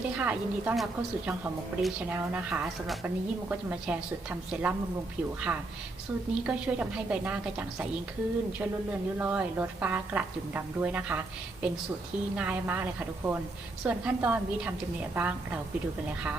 วัสดีค่ะ ยินดีต้อนรับเข้าสู่ช่องของมุกปรีชาแนลนะคะสำหรับวันนี้มุกก็จะมาแชร์สูตรทำเซรั่มบำรุงผิวค่ะ สูตรนี้ก็ช่วยทำให้ใบหน้ากระจ่างใสยิ่งขึ้น ช่วยลดเลือนริ้วรอย ลดฝ้ากระจุดดำด้วยนะคะ เป็นสูตรที่ง่ายมากเลยค่ะทุกคน ส่วนขั้นตอนวิธีทำจะมีอะไรบ้างเราไปดูกันเลยค่ะ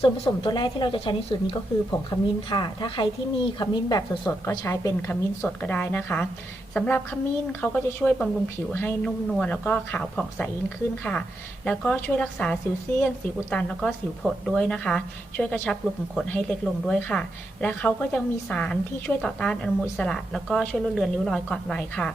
ส่วนผสมตัวแรกที่เราจะใช้ในสูตรนี้ก็คือผงขมิ้นค่ะ ถ้าใครที่มีขมิ้นแบบสดๆก็ใช้เป็นขมิ้นสดก็ได้นะคะสำหรับขมิ้นเขาก็จะช่วยบำรุงผิวให้นุ่มนวลแล้วก็ขาวผ่องใสยิ่งขึ้นค่ะ แล้วก็ช่วยรักษาสิวเซียน สิวอุดตัน แล้วก็สิวผดด้วยนะคะ ช่วยกระชับรูขุมขนให้เล็กลงด้วยค่ะ และเขาก็ยังมีสารที่ช่วยต่อต้านอนุมูลอิสระ แล้วก็ช่วยลดเลือนริ้วรอยก่อนวัยค่ะ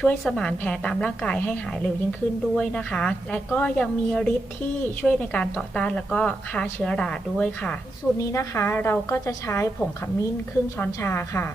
ช่วยสมานแผลตามร่างกายให้หายเร็วยิ่งขึ้นด้วยนะคะ และก็ยังมีฤทธิ์ที่ช่วยในการต่อต้านแล้วก็ฆ่าเชื้อราด้วยค่ะ สูตรนี้นะคะเราก็จะใช้ผงขมิ้นครึ่งช้อนชาค่ะ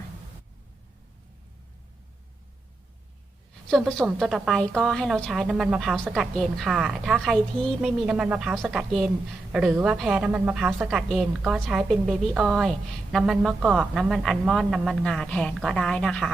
ส่วนผสมตัวต่อไปก็ให้เราใช้น้ำมันมะพร้าวสกัดเย็นค่ะ ถ้าใครที่ไม่มีน้ำมันมะพร้าวสกัดเย็น หรือว่าแพ้น้ำมันมะพร้าวสกัดเย็น ก็ใช้เป็นเบบี้ออยล์น้ำมันมะกอก น้ำมันอัลมอนด์น้ำมันงาแทนก็ได้นะคะ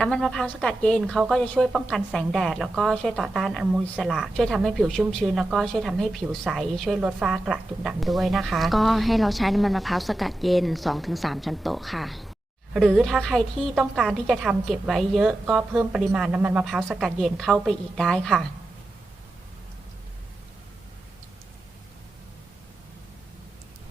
น้ำมันมะพร้าวสกัดเย็นเขาก็จะช่วยป้องกันแสงแดด แล้วก็ช่วยต่อต้านอนุมูลอิสระ ช่วยทำให้ผิวชุ่มชื้น แล้วก็ช่วยทำให้ผิวใส ช่วยลดฝ้ากระจุดด่างด้วยนะคะ ก็ให้เราใช้น้ำมันมะพร้าวสกัดเย็น 2-3 ช้อนโต๊ะค่ะ หรือถ้าใครที่ต้องการที่จะทำเก็บไว้เยอะ ก็เพิ่มปริมาณน้ำมันมะพร้าวสกัดเย็นเข้าไปอีกได้ค่ะ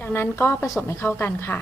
จากนั้นก็ผสมให้เข้ากันค่ะ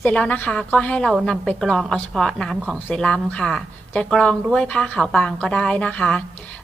เสร็จแล้วนะคะก็ให้เรานำไปกรองเอาเฉพาะน้ำของเซรั่มค่ะ จะกรองด้วยผ้าขาวบางก็ได้นะคะ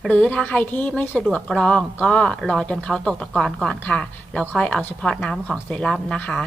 หรือถ้าใครที่ไม่สะดวกกรองก็รอจนเขาตกตะกอนก่อนค่ะแล้วค่อยเอาเฉพาะน้ำของเซรั่มนะคะ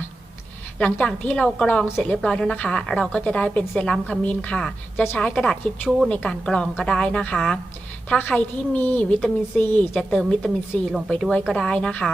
หลังจากที่เรากรองเสร็จเรียบร้อยแล้วนะคะ เราก็จะได้เป็นเซรั่มขมิ้นค่ะ จะใช้กระดาษทิชชู่ในการกรองก็ได้นะคะ ถ้าใครที่มีวิตามินซี จะเติมวิตามินซีลงไปด้วยก็ได้นะคะ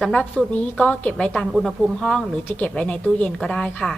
สำหรับสูตรนี้ก็เก็บไว้ตามอุณหภูมิห้อง หรือจะเก็บไว้ในตู้เย็นก็ได้ค่ะ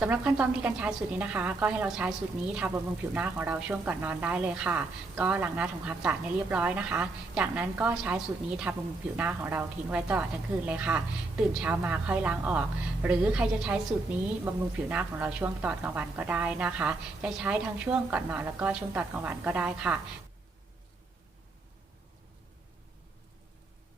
สำหรับขั้นตอนที่การใช้สูตรนี้นะคะ ก็ให้เราใช้สูตรนี้ทาบำรุงผิวหน้าของเราช่วงก่อนนอนได้เลยค่ะ ก็ล้างหน้าทำความสะอาดให้เรียบร้อยนะคะ จากนั้นก็ใช้สูตรนี้ทาบำรุงผิวหน้าของเราทิ้งไว้ตลอดทั้งคืนเลยค่ะ ตื่นเช้ามาค่อยล้างออก หรือใครจะใช้สูตรนี้บำรุงผิวหน้าของเราช่วงตอนกลางวันก็ได้นะคะ จะใช้ทั้งช่วงก่อนนอนแล้วก็ช่วงตอนกลางวันก็ได้ค่ะ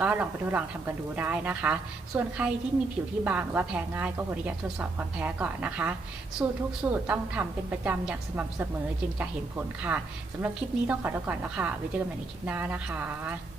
ก็ลองไปทดลองทำกันดูได้นะคะ ส่วนใครที่มีผิวที่บางหรือว่าแพ้ง่ายก็ควรที่จะทดสอบความแพ้ก่อนนะคะ สูตรทุกสูตรต้องทำเป็นประจำอย่างสม่ำเสมอจึงจะเห็นผลค่ะสำหรับคลิปนี้ต้องขอตัวก่อนแล้วค่ะไว้เจอกันใหม่ในคลิปหน้านะคะ